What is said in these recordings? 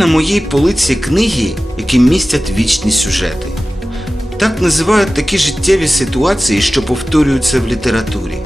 На моїй полиці книги, які містять вічні сюжети. Так називають такі життєві ситуації, що повторюються в літературі.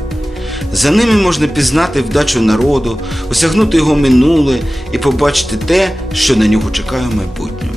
За ними можна пізнати вдачу народу, осягнути його минуле і побачити те, що на нього чекає в майбутньому.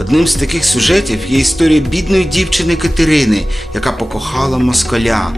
Одним з таких сюжетів є історія бідної дівчини Катерини, яка покохала москаля.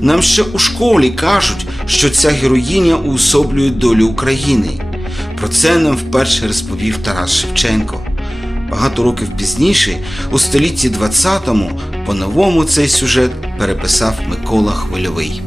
Нам ще у школі кажуть, що ця героїня уособлює долю України. Про це нам вперше розповів Тарас Шевченко. Багато років пізніше, у столітті 20-му, по-новому цей сюжет переписав Микола Хвильовий.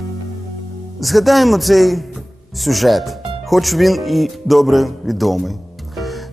Згадаємо цей сюжет, хоч він і добре відомий.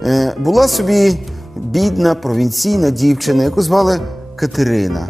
Е, була собі бідна провінційна дівчина, яку звали Катерина.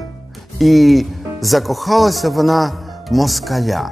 І закохалася вона в москаля.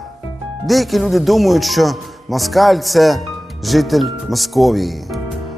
Деякі люди думають, що москаль це житель Московії.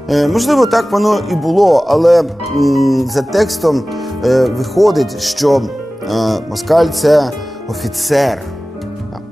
Е, можливо, так воно і було, але за текстом е, виходить, що е, москаль це офіцер,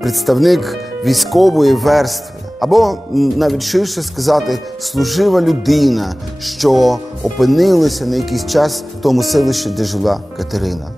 представник військової верстви, або навіть ширше сказати, служива людина, що опинилася на якийсь час в тому селищі, де жила Катерина.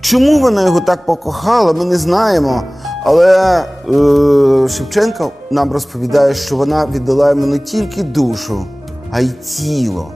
Чому вона його так покохала, ми не знаємо. Але е, Шевченко нам розповідає, що вона віддала йому не тільки душу, а й тіло.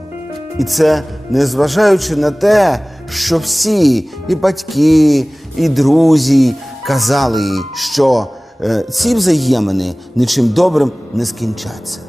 І це незважаючи на те, що всі, і батьки, і друзі казали їй, що е, ці взаємини нічим добрим не скінчаться.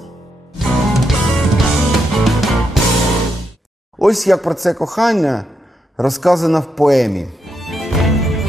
Ось як про це кохання розказано в поемі.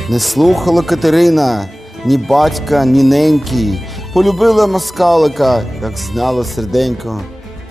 Не слухала Катерина ні батька, ні неньки. Полюбила москалика, як знала серденько.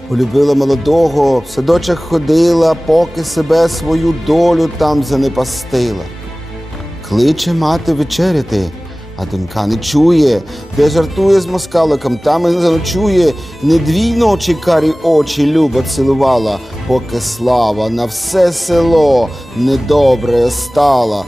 Полюбила молодого, в садочок ходила, поки себе свою долю там занепастила. Кличе мати вечеряти, а донька не чує, де жартує з москаликом, там і заночує. Не дві ночі карі очі люба цілувала, поки слава на все село недобре стала.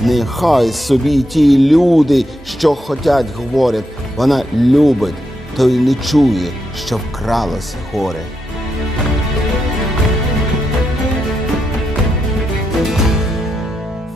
Нехай собі ті люди, що хотять, говорять, вона любить, то й не чує, що вкралося горе.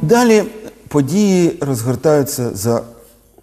Далі події розгортаються за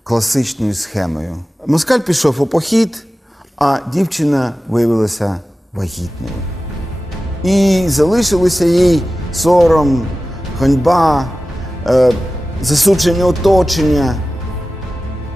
класичною схемою. Москаль пішов у похід, а дівчина виявилася вагітною. І залишилося їй сором, ганьба, засудження оточення.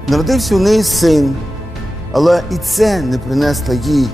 Народився у неї син, але і це не принесло їй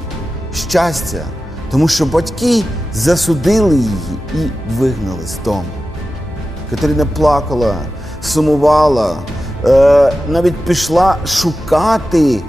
щастя, тому що батьки засудили її і вигнали з дому. Катерина плакала, сумувала, е, навіть пішла шукати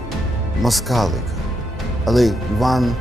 москалика. Але Іван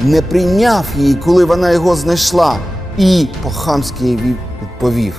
не прийняв її, коли вона його знайшла, і по-хамськи відповів: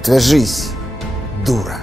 Отвяжись, дура.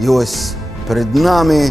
І ось перед нами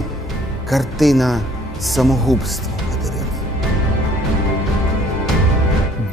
картина самогубства Катерини.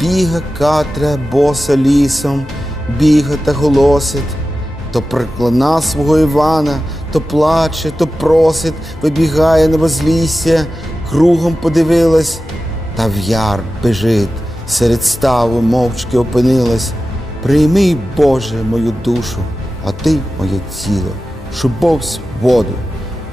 Біга Катря боса лісом, біга та голосить, то приклона свого Івана, то плаче, то просить, вибігає на возлісся, кругом подивилась, та в яр бежить, серед ставу мовчки опинилась. Прийми, Боже, мою душу, а ти моє тіло, що бовсь воду,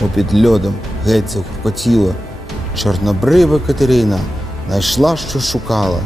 бо під льодом геть захуркотіло. Чорнобрива Катерина знайшла, що шукала,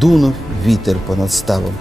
дунув вітер понад ставом,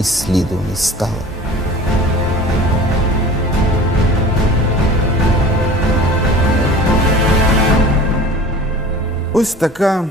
і сліду не стало. Ось така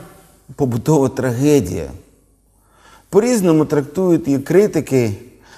побутова трагедія. По-різному трактують її критики,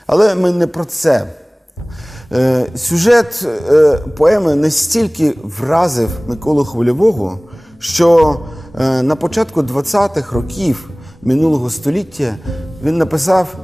але ми не про це. Е, Сюжет е, поеми настільки вразив Миколу Хвильового, що е, на початку 20-х років минулого століття він написав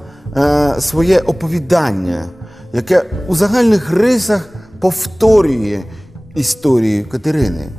своє оповідання, яке у загальних рисах повторює історію Катерини.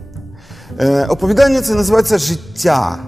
Оповідання це називається Життя.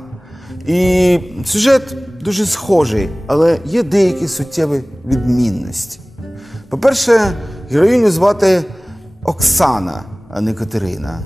І сюжет дуже схожий, але є деякі суттєві відмінності. По-перше, героїню звати Оксана, а не Катерина.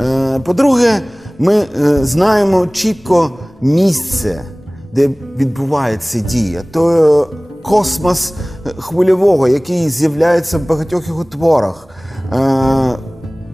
Е, По-друге, ми е, знаємо чітко, місце, де відбувається дія, то космос хвильового, який з'являється в багатьох його творах. Е,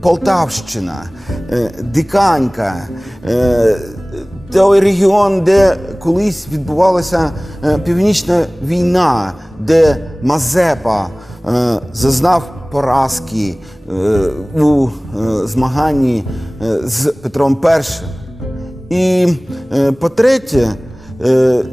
Полтавщина, е, Диканька, е, той регіон, де колись відбувалася е, північна війна, де Мазепа е, зазнав поразки е, у змаганні з Петром І. І по-третє,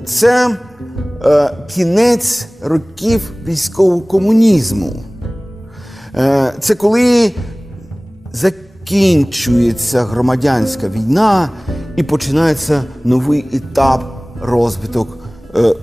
це кінець років військового комунізму. Це коли закінчується громадянська війна і починається новий етап розвиток е,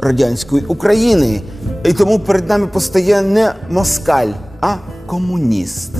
радянської України. І тому перед нами постає не москаль, а комуніст.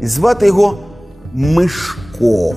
І звати його Мишко.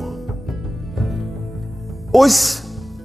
Ось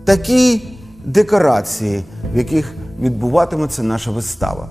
такі декорації, в яких відбуватиметься наша вистава.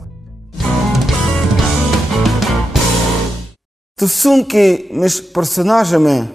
Стосунки між персонажами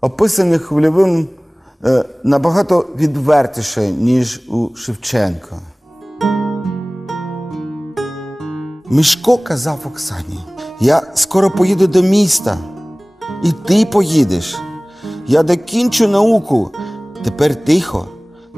описані хвильовим набагато відвертіше, ніж у Шевченка. Мишко казав Оксані: Я скоро поїду до міста, і ти поїдеш. Я докінчу науку. Тепер тихо,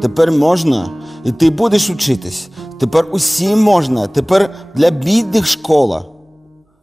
тепер можна, і ти будеш учитись. Тепер усім можна, тепер для бідних школа.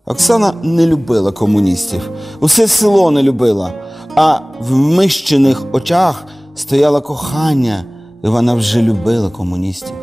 Оксана не любила комуністів, усе село не любила, а в мищених очах стояло кохання, і вона вже любила комуністів.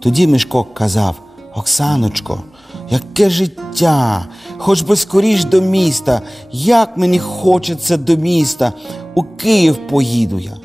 Тоді Мишко казав: Оксаночко, яке життя, хоч би скоріш до міста, як мені хочеться до міста, у Київ поїду я.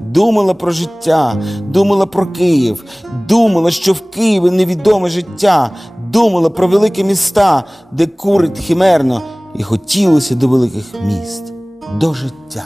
Думала про життя, думала про Київ, думала, що в Києві невідоме життя, думала про великі міста, де курить химерно, і хотілося до великих міст, до життя.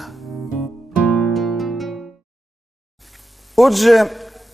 Отже,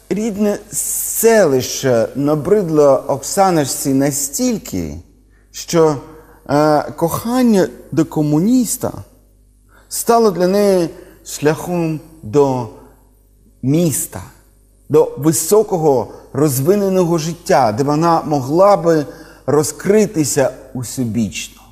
рідне селище набридло Оксаночці настільки, що е, кохання до комуніста стало для неї шляхом до міста, до високого розвиненого життя, де вона могла би розкритися усебічно.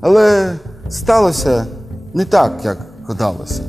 Але сталося не так, як гадалося.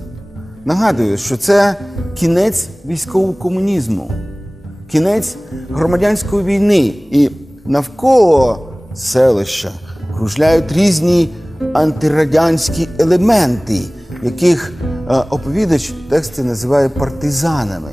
Нагадую, що це кінець військового комунізму, кінець громадянської війни, і навколо селища кружляють різні антирадянські елементи, яких е, оповідач тексті називає партизанами.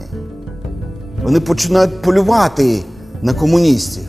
Вони починають полювати на комуністів.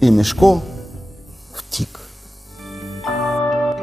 І Мішко втік.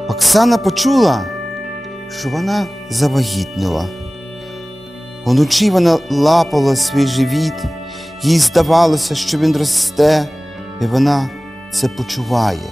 Оксана почула, що вона завагітніла. Вночі вона лапала свій живіт, їй здавалося, що він росте, і вона це почуває.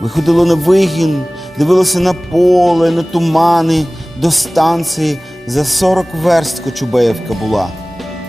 Виходила на вигін, дивилася на поле, на тумани, до станції. За 40 верст Кочубеївка була.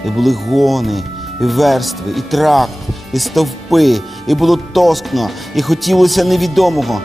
І були гони, і верстви, і тракт, і стовпи, і було тоскно, і хотілося невідомого.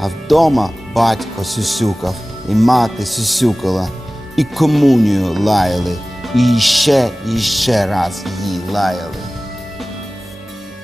А вдома батько сюсюкав, і мати сюсюкала, і комунію лаяли, і ще, і ще раз її лаяли.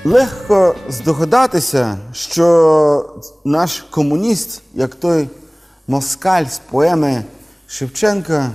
Легко здогадатися, що наш комуніст, як той москаль з поеми Шевченка,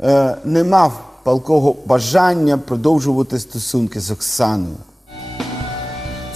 е, не мав палкого бажання продовжувати стосунки з Оксаною.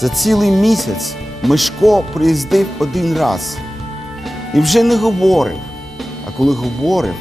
За цілий місяць Мишко приїздив один раз і вже не говорив. А коли говорив,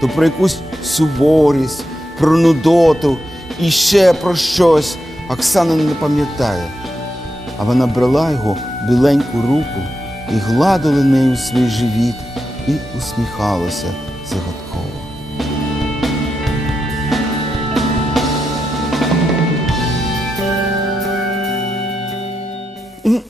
то про якусь суворість, про нудоту і ще про щось Оксана не пам'ятає. А вона брала його біленьку руку і гладила нею свій живіт і усміхалася загадково.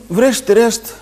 Врешті-решт,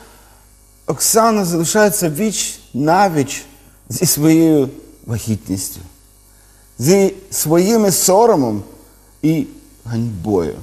Оксана залишається віч навіч зі своєю вагітністю, зі своїми соромом і ганьбою.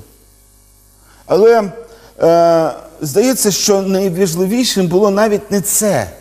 Але е, здається, що найважливішим було навіть не це,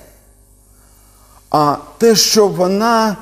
а те, що вона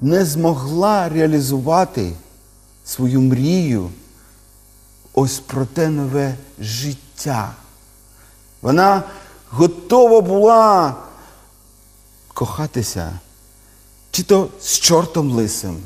не змогла реалізувати свою мрію ось про те нове життя. Вона готова була кохатися чи то з чортом лисим,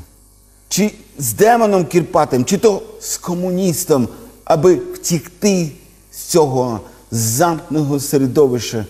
чи з демоном кірпатим, чи то з комуністом, аби втікти з цього замкненого середовища,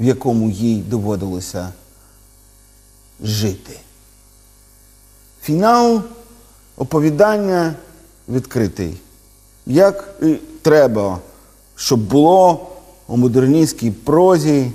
в якому їй доводилося жити. Фінал оповідання відкритий. Як і треба, щоб було у модерністській прозі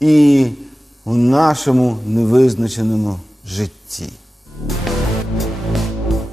і у нашому невизначеному житті.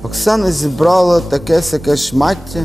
Оксана зібрала таке сяке шмаття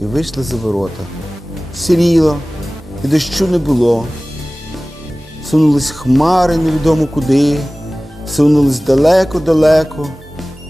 і вийшла за ворота. Сіріло, і дощу не було. Сунулись хмари невідомо куди, сунулись далеко-далеко,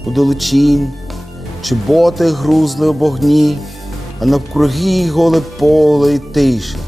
у далечінь, чоботи грузли об огні, а навкруги голе поле і тиша.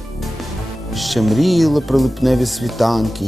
Ще мріяла про липневі світанки,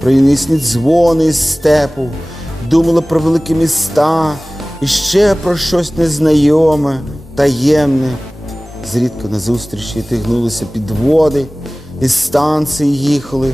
про юнисні дзвони із степу, думала про великі міста і ще про щось незнайоме, таємне. Зрідка назустрічі тигнулися підводи, із станції їхали,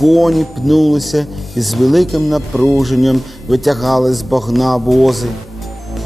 коні пнулися і з великим напруженням витягали з багна вози.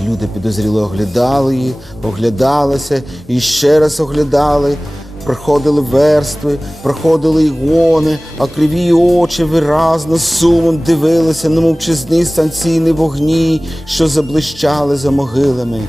Люди підозріло оглядали її, оглядалися і ще раз оглядали. Проходили верстви, проходили й гони, а криві очі виразно сумом дивилися на мовчазні станційні вогні, що заблищали за могилами.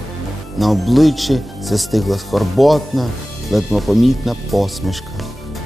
На обличчі застигла скорботна, ледве помітна посмішка.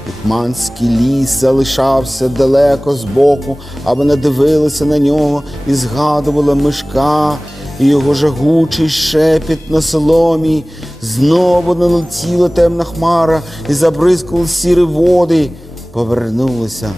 Гетьманський ліс залишався далеко збоку, а вона дивилася на нього і згадувала мишка, і його жагучий шепіт на соломі. Знову налетіла темна хмара і забризкали сірі води. Повернулися.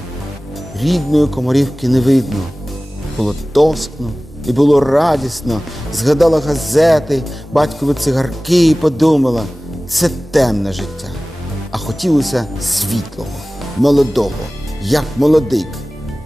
Рідної комарівки не видно. Було тоскно і було радісно. Згадала газети, батькові цигарки і подумала, це темне життя. А хотілося світлого, молодого, як молодик.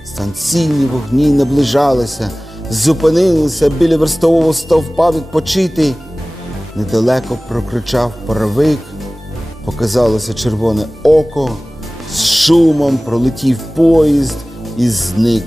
Станційні вогні наближалися, зупинилися біля верстового стовпа відпочити. Недалеко прокричав паровик, показалося червоне око, з шумом пролетів поїзд і зник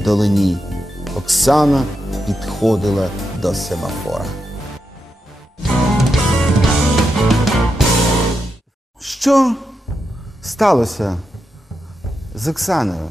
вдалині. Оксана підходила до семафора. Що сталося з Оксаною?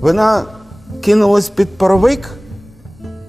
Вона кинулась під паровик,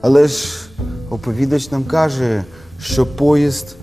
але ж оповідач нам каже, що поїзд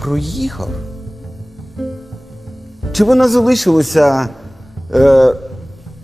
проїхав. Чи вона залишилася е,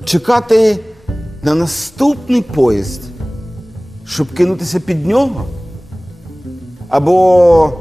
чекати на наступний поїзд, щоб кинутися під нього? Або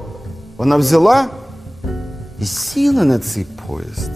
вона взяла і сіла на цей поїзд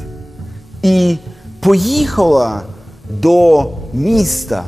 і поїхала до міста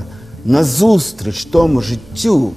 назустріч тому життю,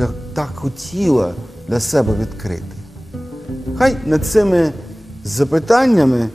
як так хотіла для себе відкрити. Хай над цими запитаннями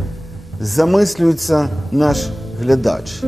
замислюється наш глядач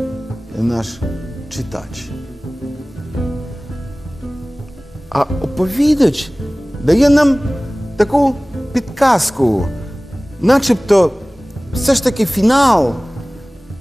і наш читач. А оповідач дає нам таку підказку, начебто все ж таки фінал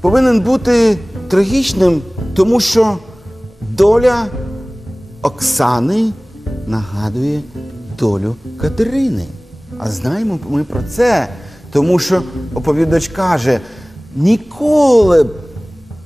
повинен бути трагічним, тому що доля Оксани нагадує долю Катерини. А знаємо ми про це, тому що оповідач каже, ніколи б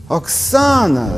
Оксана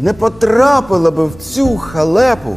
не потрапила би в цю халепу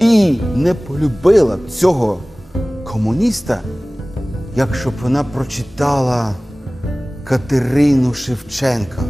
і не полюбила б цього комуніста, якщо б вона прочитала Катерину Шевченка.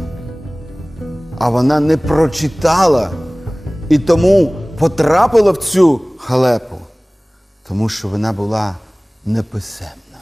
А вона не прочитала і тому потрапила в цю халепу, тому що вона була неписемна.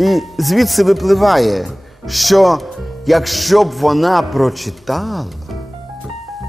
І звідси випливає, що якщо б вона прочитала,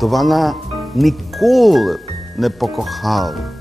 то вона ніколи б не покохала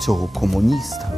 цього комуніста.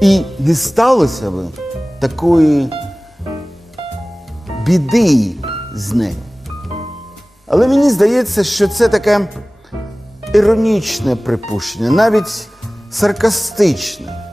І не сталося б такої біди з нею. Але мені здається, що це таке іронічне припущення, навіть саркастичне,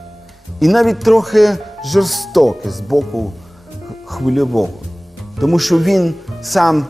і навіть трохи жорстоке з боку хвильового. Тому що він сам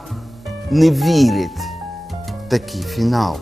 не вірить в такий фінал.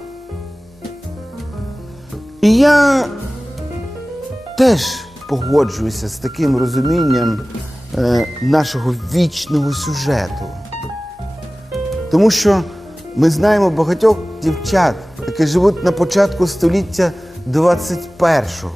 І я теж погоджуюся з таким розумінням е, нашого вічного сюжету. Тому що ми знаємо багатьох дівчат, які живуть на початку століття 21-го.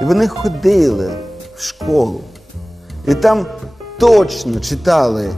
І вони ходили в школу. І там точно читали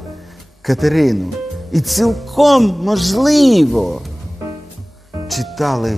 Катерину. І цілком можливо читали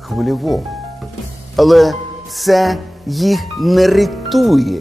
хвильового. Але це їх не рятує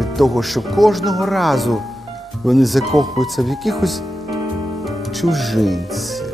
від того, що кожного разу вони закохуються в якихось чужинців.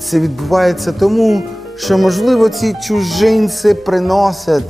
Це відбувається тому, що, можливо, ці чужинці приносять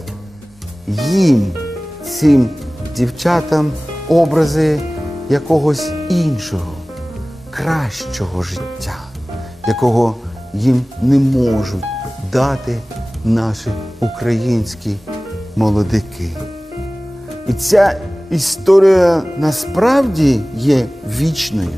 їм, цим дівчатам, образи якогось іншого, кращого життя, якого їм не можуть дати наші українські молодики. І ця історія насправді є вічною.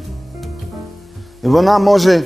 І вона може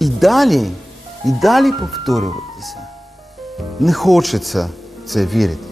і далі, і далі повторюватися. Не хочеться це вірити.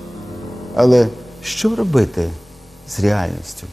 Але що робити з реальністю?